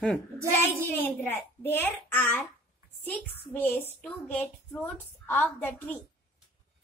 Jai Jinendra. There are six ways to get fruits of the tree.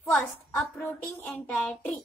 First, uprooting entire tree.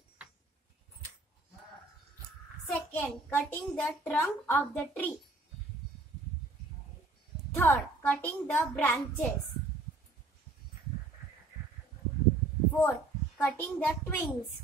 Second, cutting the trunk of the tree. Third, cutting the branches. Fourth, cutting the twigs.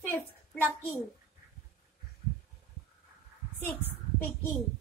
Fifth, plucking. Sixth, picking.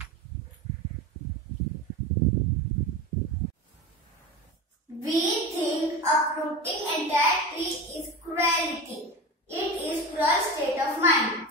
We think uprooting entire tree is cruelty. It is cruel state of mind.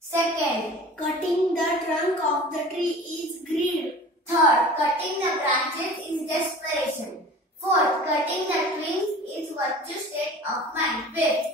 Second, cutting the trunk of the tree is greed. Third, cutting the branches is desperation. Fourth, cutting the twigs is virtue state of mind. Fifth,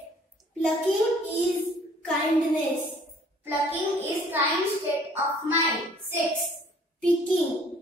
plucking is kindness. Plucking is kind state of mind. Sixth, picking.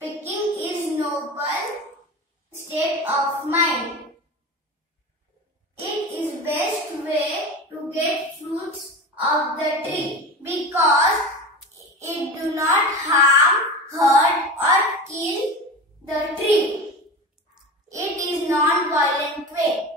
Picking is noble state of mind. It is best way to get fruits of the tree because it do not harm, hurt or kill the tree. It is non-violent way.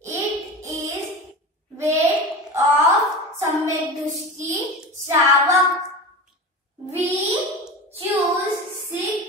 It is way of samyak drushti we choose six,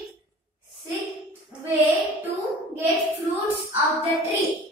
six way to get fruits of the tree.